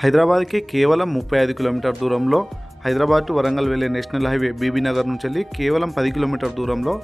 హైదరాబాద్కి కేవలం ముప్పై ఐదు కిలోమీటర్ దూరంలో హైదరాబాద్ టు వరంగల్ వెళ్ళే నేషనల్ హైవే బీబీ నగర్ నుంచి వెళ్ళి కేవలం పది కిలోమీటర్ దూరంలో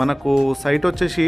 మనకు సైట్ వచ్చేసి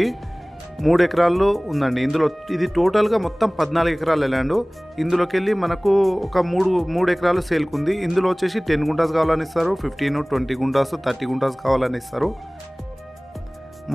మూడు ఎకరాల్లో ఉందండి. ఇందులో ఇది టోటల్గా మొత్తం పద్నాలుగు ఎకరాలు ల్యాండ్. ఇందులోకి వెళ్ళి మనకు ఒక మూడు మూడు ఎకరాలు సేల్కుంది. ఇందులో వచ్చేసి టెన్ గుంటాస్ కావాలని ఇస్తారు fifteen twenty guntas thirty guntas కావాలని ఇస్తారు.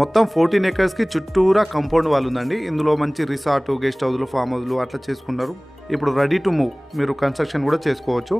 మొత్తం ఫోర్టీన్ ఎకర్స్కి చుట్టూరా కంపౌండ్ వాళ్ళు ఉందండి ఇందులో మంచి రిసార్ట్ గెస్ట్ హౌస్లు ఫామ్ హౌస్లు అట్లా చేసుకున్నారు ఇప్పుడు రెడీ టు మూవ్ మీరు కన్స్ట్రక్షన్ కూడా చేసుకోవచ్చు.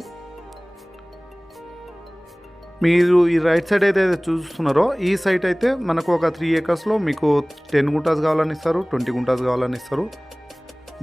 మీరు ఈ రైట్ సైడ్ అయితే చూస్తున్నారో ఈ సైట్ అయితే మనకు ఒక త్రీ ఏకర్స్లో మీకు టెన్ గుంటాస్ కావాలని ఇస్తారు ట్వంటీ గుంటాస్ కావాలని ఇస్తారు.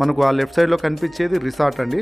మనకు ఆ లెఫ్ట్ సైడ్లో కనిపించేది రిసార్ట్ అండి.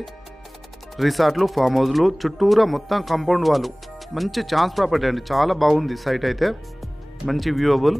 రిసార్ట్లు ఫామ్ హౌస్లు చుట్టూరా మొత్తం కాంపౌండ్ వాళ్ళు. మంచి ఛాన్స్ ప్రాపర్టీ అండి. చాలా బాగుంది సైట్ అయితే. మంచి వ్యూవబుల్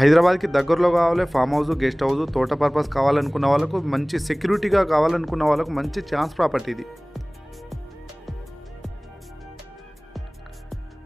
హైదరాబాద్కి దగ్గరలో కావాలి ఫామ్ హౌస్ గెస్ట్ హౌస్ తోట పర్పస్ కావాలనుకున్న వాళ్ళకు మంచి సెక్యూరిటీగా కావాలనుకున్న వాళ్ళకు మంచి ఛాన్స్ ప్రాపర్టీ ఇది.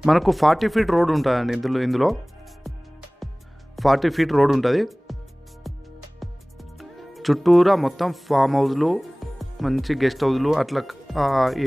మనకు ఫార్టీ ఫీట్ రోడ్ ఉంటుందండి ఇందులో ఇందులో. ఫార్టీ ఫీట్ రోడ్ ఉంటుంది. చుట్టూరా మొత్తం ఫామ్ హౌస్లు మంచి గెస్ట్ హౌస్లు అట్లా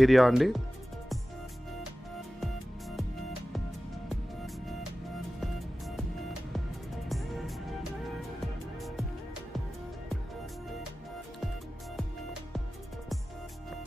ఏరియా అండి.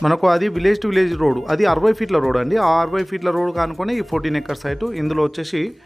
మనకు అది విలేజ్ టు విలేజ్ రోడ్ అది అరవై ఫీట్ల రోడ్ అండి. ఆ అరవై ఫీట్ల రోడ్ కానుకొని ఈ ఫోర్టీన్ ఎకర్స్ సైటు ఇందులో వచ్చేసి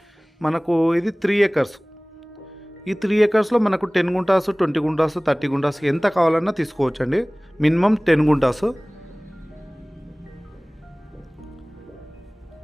మనకు ఇది త్రీ ఎకర్స్. ఈ త్రీ ఎకర్స్లో మనకు ten guntas twenty guntas thirty guntas ఎంత కావాలన్నా తీసుకోవచ్చండి. Minimum ten guntas.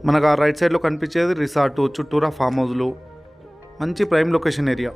మనకు ఆ రైట్ సైడ్లో కనిపించేది రిసార్టు చుట్టూరా ఫామ్ హౌస్లు. మంచి prime location area.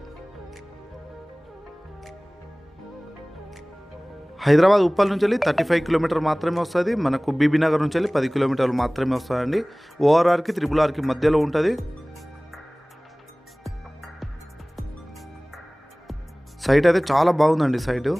Hyderabad Uppal నుంచి వెళ్ళి థర్టీ ఫైవ్ కిలోమీటర్ మాత్రమే వస్తుంది. మనకు బీబీ నగర్ నుంచి వెళ్ళి పది కిలోమీటర్లు మాత్రమే వస్తుందండి. ఓఆర్ఆర్కి త్రిపుల్ ఆర్కి మధ్యలో ఉంటుంది. సైట్ అయితే చాలా బాగుందండి సైట్.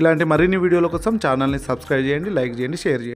ఇలాంటి మరిన్ని వీడియోల కోసం ఛానల్ని సబ్స్క్రైబ్ చేయండి లైక్ చేయండి షేర్ చేయండి.